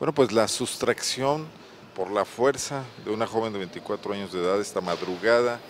Bueno, pues la sustracción por la fuerza de una joven de 24 años de edad esta madrugada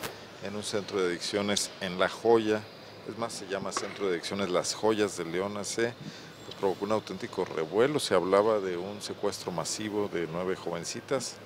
en un centro de adicciones en La Joya, es más, se llama Centro de Adicciones Las Joyas de León AC, pues provocó un auténtico revuelo, se hablaba de un secuestro masivo de nueve jovencitas.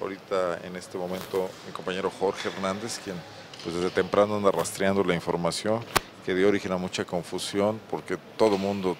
Ahorita en este momento mi compañero Jorge Hernández, quien pues desde temprano anda rastreando la información que dio origen a mucha confusión porque todo mundo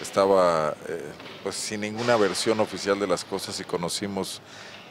estaba eh, pues sin ninguna versión oficial de las cosas y conocimos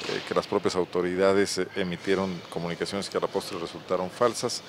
eh, que las propias autoridades eh, emitieron comunicaciones que a la postre resultaron falsas.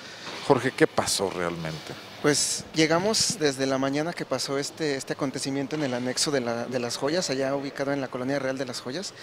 Jorge, ¿qué pasó realmente? Pues llegamos desde la mañana que pasó este, este acontecimiento en el anexo de, las joyas, allá ubicado en la colonia real de las joyas,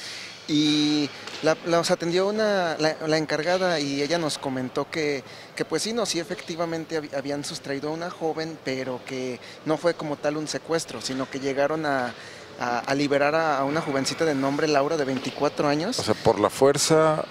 y la, nos atendió una, la, encargada y ella nos comentó que, que pues sí, no, sí efectivamente habían sustraído a una joven, pero que no fue como tal un secuestro, sino que llegaron a a, liberar a, una jovencita de nombre Laura de 24 años. O sea, por la fuerza,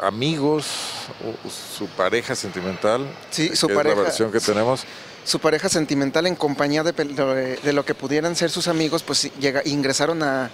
amigos, su pareja sentimental. Sí, su pareja. Es la versión que tenemos. Su pareja sentimental en compañía de, de, lo que pudieran ser sus amigos, pues llega, ingresaron a,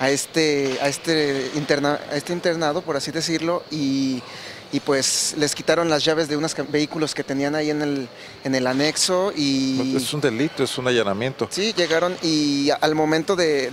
a este, a, este interna, a este internado, por así decirlo, y y pues les quitaron las llaves de unos vehículos que tenían ahí en el, en el anexo y... Es un delito, es un allanamiento. Sí, llegaron y al momento de,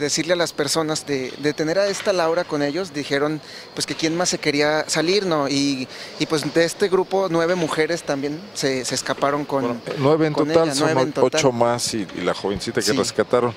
decirle a las personas de, tener a esta Laura con ellos, dijeron pues que quién más se quería salir, ¿no? Y, pues de este grupo, nueve mujeres también se, escaparon con... nueve en total, son ocho más y, la jovencita que rescataron.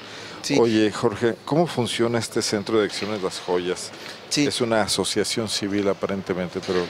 Oye, Jorge, ¿cómo funciona este centro de acciones Las Joyas? Es una asociación civil aparentemente, pero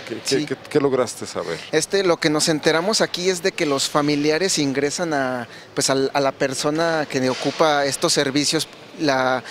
¿qué, lograste saber? Este, lo que nos enteramos aquí es de que los familiares ingresan a, pues, a, la persona que ocupa estos servicios, la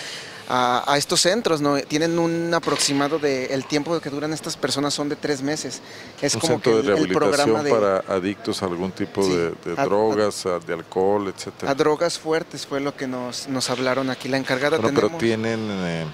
a, estos centros, ¿no? Tienen un aproximado de el tiempo que duran estas personas son de tres meses. Es un como centro que de rehabilitación para adictos a algún tipo de, drogas, de alcohol, etcétera. A drogas fuertes fue lo que nos, nos hablaron aquí la encargada. pero tienen eh,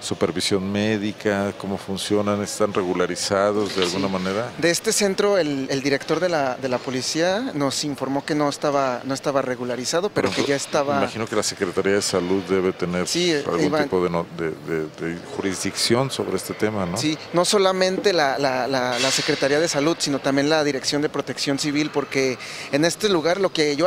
supervisión médica, cómo funcionan, están regularizados de alguna manera. De este centro, el, director de la, de la, policía nos informó que no estaba, no estaba regularizado, pero, que ya estaba... Imagino que la Secretaría de Salud debe tener algún tipo de, jurisdicción sobre este tema, ¿no? Sí, no solamente la, la Secretaría de Salud, sino también la Dirección de Protección Civil, porque en este lugar lo que yo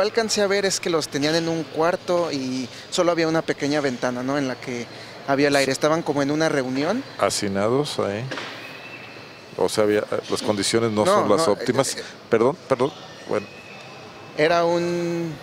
alcancé a ver es que los tenían en un cuarto y solo había una pequeña ventana, ¿no? En la que había el aire, estaban como en una reunión. Hacinados ahí. O sea, había, las condiciones no, son las óptimas. Eh, eh, perdón, perdón. Bueno. Era un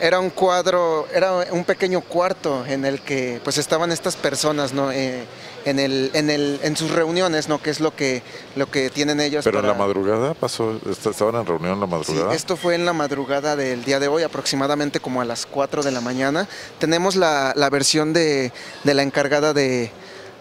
era un cuadro, era un pequeño cuarto en el que pues estaban estas personas, ¿no? Eh, en el, en el, en sus reuniones, ¿no? Que es lo que, lo que tienen ellos. Pero en la madrugada pasó, estaban en reunión en la madrugada. Sí, esto fue en la madrugada del día de hoy, aproximadamente como a las 4 de la mañana. Tenemos la, la versión de, de, la encargada de,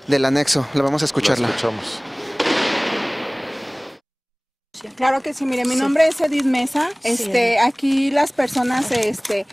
del anexo, la vamos a escucharla. La escuchamos. Claro que sí, mire, mi nombre es Edith Mesa. Este, aquí las personas este,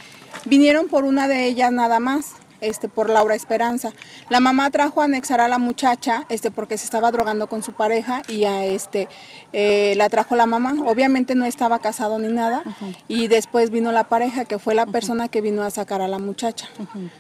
vinieron por una de ellas nada más este, por Laura Esperanza. La mamá trajo a anexar a la muchacha este, porque se estaba drogando con su pareja y a, este, eh, la trajo la mamá. Obviamente no estaba casado ni nada. Y después vino la pareja que fue la persona que vino a sacar a la muchacha.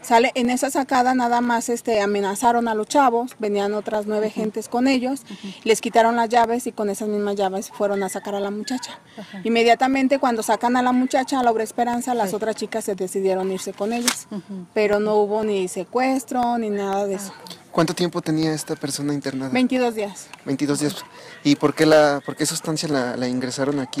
Sale en esa sacada nada más este, amenazaron a los chavos, venían otras nueve gentes con ellos, les quitaron las llaves y con esas mismas llaves fueron a sacar a la muchacha. Inmediatamente cuando sacan a la muchacha, a Laura Esperanza, las otras chicas se decidieron irse con ellos, pero no hubo ni secuestro ni nada de eso. ¿Cuánto tiempo tenía esta persona internada? 22 días. 22 días. ¿Y por qué, la, por qué sustancia la, ingresaron aquí?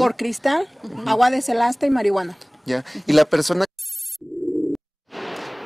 Por cristal, agua de celasta y marihuana. Ya. ¿Y la persona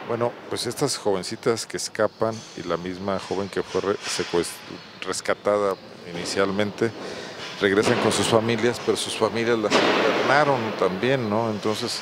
bueno, pues estas jovencitas que escapan y la misma joven que fue rescatada inicialmente regresan con sus familias, pero sus familias las internaron también, ¿no? Entonces,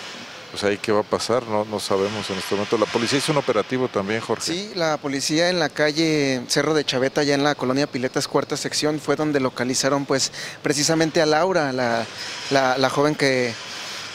pues ahí qué va a pasar, no, no sabemos en este momento. La policía hizo un operativo también, Jorge. Sí, la policía en la calle Cerro de Chaveta, ya en la colonia Piletas, cuarta sección, fue donde localizaron pues precisamente a Laura, la, la, joven que,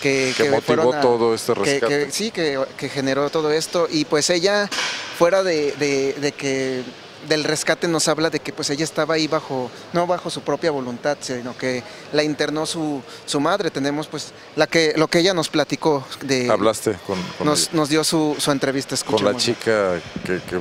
que, que, motivó todo este rescate. Que, sí, que, generó todo esto. Y pues ella, fuera de, de, que del rescate nos habla de que pues ella estaba ahí bajo, no bajo su propia voluntad, sino que la internó su, su madre. Tenemos pues la que, lo que ella nos platicó de. Hablaste con, nos, nos, dio su, su entrevista. Con la chica que, que,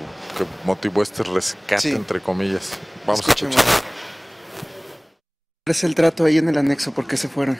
motivó este rescate, entre comillas. Vamos a escuchar. ¿Cuál es el trato ahí en el anexo? ¿Por qué se fueron?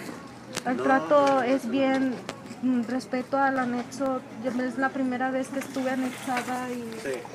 El trato es bien Mm, respeto al anexo, es la primera vez que estuve anexada y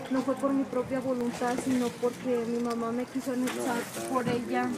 no fue por mi propia voluntad, sino porque mi mamá me quiso anexar por ella.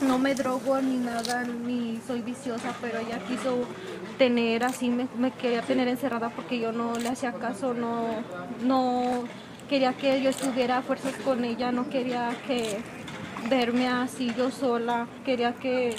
No me drogo ni nada, ni soy viciosa, pero ella quiso tener así, me, me quería tener encerrada porque yo no le hacía caso, no, no quería que yo estuviera a fuerzas con ella, no quería que verme así yo sola, quería que,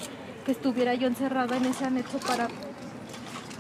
que estuviera yo encerrada en ese anexo para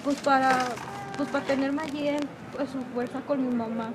pues para, pues para tenerme allí en pues, su fuerza con mi mamá.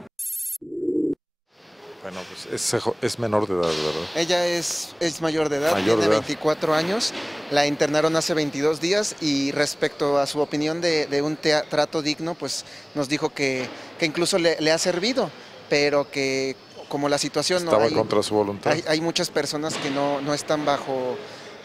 Bueno, pues es, menor de edad, ¿verdad? Ella es, es mayor de edad, tiene 24 años, la internaron hace 22 días y respecto a su opinión de, un trato digno, pues nos dijo que, que incluso le, ha servido, pero que como la situación Estaba no hay, contra su voluntad. Hay, hay muchas personas que no, no están bajo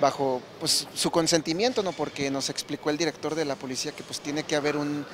bajo pues, su consentimiento, ¿no? porque nos explicó el director de la policía que pues tiene que haber un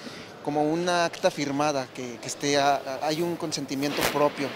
como una acta firmada, que, esté hay un consentimiento propio.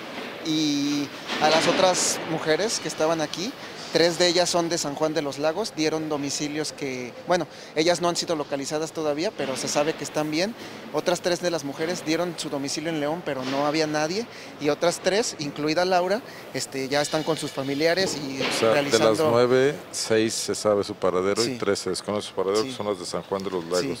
Y a las otras mujeres que estaban aquí, Tres de ellas son de San Juan de los Lagos, dieron domicilios que, bueno, ellas no han sido localizadas todavía, pero se sabe que están bien. Otras tres de las mujeres dieron su domicilio en León, pero no había nadie. Y otras tres, incluida Laura, este, ya están con sus familiares y realizando... De las nueve, seis se sabe su paradero y tres se desconoce su paradero, que son las de San Juan de los Lagos.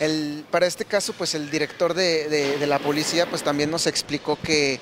El, para este caso, pues el director de, de, la policía pues también nos explicó que,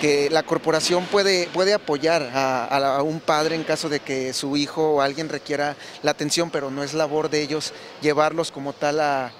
que la corporación puede, puede apoyar a, a un padre en caso de que que su hijo o alguien requiera la atención, pero no es labor de ellos llevarlos como tal a,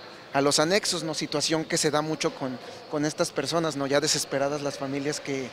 los anexos, ¿no? Situación que se da mucho con, con estas personas, ¿no? Ya desesperadas las familias que,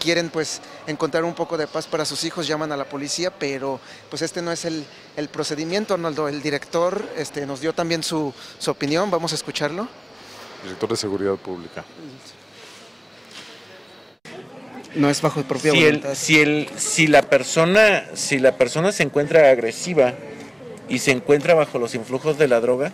quieren pues encontrar un poco de paz para sus hijos, llaman a la policía, pero pues este no es el, procedimiento, Arnoldo. El director este, nos dio también su, su opinión, vamos a escucharlo. Director de Seguridad Pública no es bajo propia si voluntad. si, el, si, la persona, si la persona se encuentra agresiva y se encuentra bajo los influjos de la droga,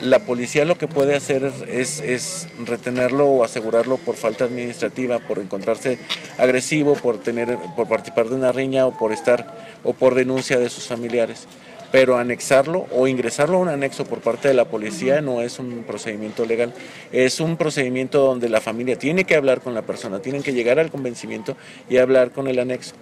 la policía lo que puede hacer es, es, retenerlo o asegurarlo por falta administrativa, por encontrarse agresivo, por tener, por participar de una riña o por estar o por denuncia de sus familiares pero anexarlo o ingresarlo a un anexo por parte de la policía no es un procedimiento legal, es un procedimiento donde la familia tiene que hablar con la persona, tienen que llegar al convencimiento y hablar con el anexo,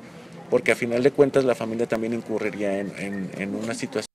porque a final de cuentas la familia también incurriría en, una situación.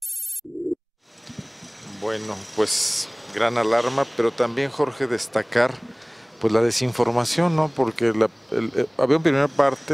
Bueno, pues gran alarma, pero también Jorge destacar pues la desinformación, ¿no? Porque eh, había una primera parte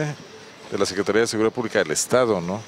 de la Secretaría de Seguridad Pública del Estado, ¿no?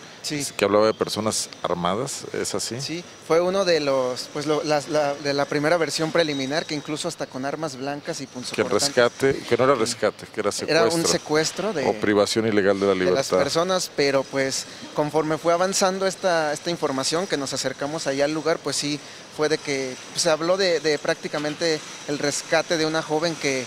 Que hablaba de personas armadas, ¿es así? Sí, fue uno de los, pues de la primera versión preliminar, que incluso hasta con armas blancas y Que rescate, que no era rescate, que era secuestro. Era un secuestro de... O privación ilegal de la libertad. De las personas, pero pues conforme fue avanzando esta, esta información, que nos acercamos allá al lugar, pues sí, fue de que se habló de, de prácticamente el rescate de una joven que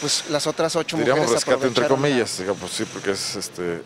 pues las otras ocho Diríamos mujeres rescate entre comillas, digamos, sí, porque es, este,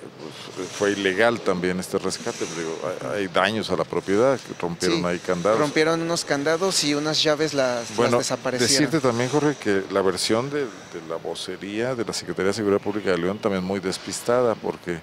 pues, fue ilegal también este rescate, digo, hay, daños a la propiedad, que rompieron ahí candados. Rompieron unos candados y unas llaves las, bueno, desaparecieron. decirte también, Jorge, que la versión de, la vocería de la Secretaría de Seguridad Pública de León también muy despistada, porque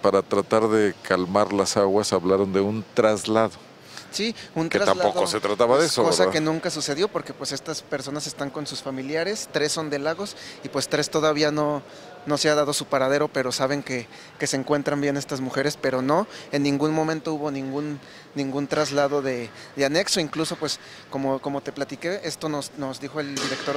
para tratar de calmar las aguas hablaron de un traslado Sí, un que tampoco se trataba de eso. Cosa que nunca sucedió porque pues estas personas están con sus familiares, tres son de Lagos y pues tres todavía no, no se ha dado su paradero, pero saben que, que, se encuentran bien estas mujeres, pero no, en ningún momento hubo ningún, ningún traslado de, de anexo, incluso pues como, como te platiqué, esto nos, nos dijo el director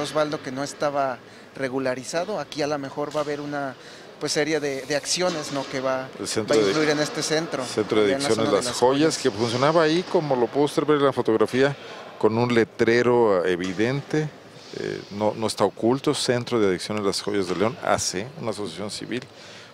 Osvaldo que no estaba regularizado, aquí a lo mejor va a haber una pues serie de, acciones ¿no? que va, a incluir en este centro. Centro de Adicciones Las, Joyas, que funcionaba ahí, como lo pudo usted ver en la fotografía, con un letrero evidente, eh, no, no está oculto, Centro de Adicciones Las Joyas de León, AC, una asociación civil.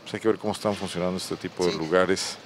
Pues hay que ver cómo están funcionando este tipo de lugares.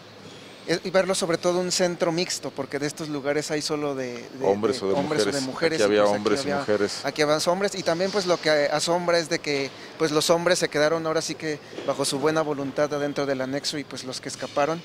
Y verlo sobre todo un centro mixto, porque de estos lugares hay solo de, hombres, o, de mujeres. Aquí había pues, hombres y mujeres. Aquí había hombres y también pues lo que asombra es de que pues los hombres se quedaron ahora sí que bajo su buena voluntad adentro del anexo y pues los que escaparon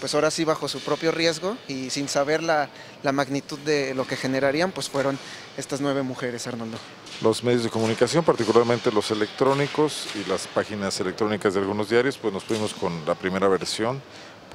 pues ahora sí bajo su propio riesgo y sin saber la, la magnitud de lo que generarían, pues fueron estas nueve mujeres, Arnoldo. Los medios de comunicación, particularmente los electrónicos y las páginas electrónicas de algunos diarios, pues nos fuimos con la primera versión.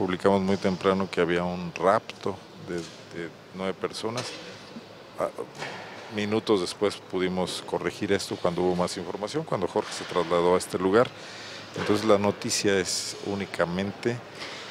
Publicamos muy temprano que había un rapto de, nueve personas. Ah, minutos después pudimos corregir esto cuando hubo más información, cuando Jorge se trasladó a este lugar. Entonces la noticia es únicamente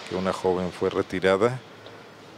que una joven fue retirada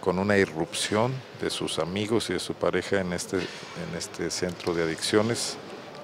con una irrupción de sus amigos y de su pareja en este, en este centro de adicciones,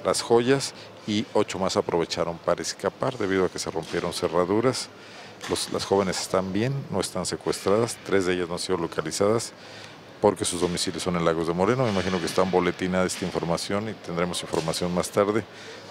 Las Joyas, y ocho más aprovecharon para escapar debido a que se rompieron cerraduras. Las jóvenes están bien, no están secuestradas, tres de ellas no han sido localizadas porque sus domicilios son en Lagos de Moreno. Me imagino que están boletina esta información y tendremos información más tarde.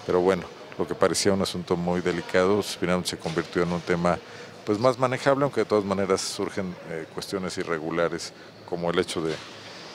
Pero bueno, lo que parecía un asunto muy delicado finalmente se convirtió en un tema pues más manejable, aunque de todas maneras surgen eh, cuestiones irregulares como el hecho de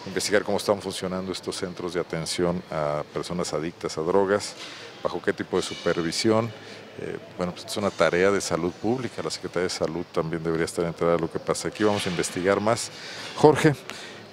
investigar cómo están funcionando estos centros de atención a personas adictas a drogas, bajo qué tipo de supervisión. Eh, bueno, pues es una tarea de salud pública, la Secretaría de Salud también debería estar enterada de lo que pasa aquí. Vamos a investigar más. Jorge,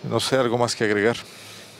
no sé, algo más que agregar.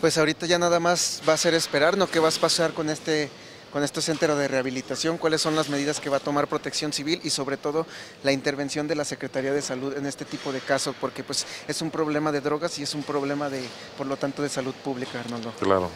Pues ahorita ya nada más va a ser esperar, ¿no? ¿Qué vas a pasar con este con este centro de rehabilitación, cuáles son las medidas que va a tomar Protección Civil y sobre todo la intervención de la Secretaría de Salud en este tipo de casos, porque pues es un problema de drogas y es un problema de, por lo tanto, de salud pública, Arnoldo. Claro,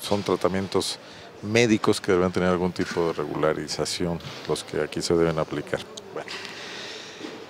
son tratamientos médicos que deben tener algún tipo de regularización, los que aquí se deben aplicar. Bueno,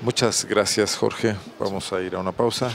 muchas gracias Jorge, vamos a ir a una pausa.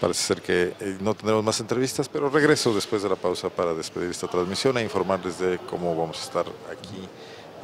Parece ser que eh, no tendremos más entrevistas, pero regreso después de la pausa para despedir esta transmisión e informarles de cómo vamos a estar aquí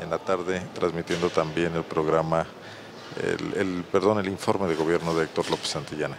en la tarde transmitiendo también el programa, el, perdón, el informe de gobierno de Héctor López Santillana.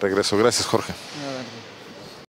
Regreso. Gracias, Jorge.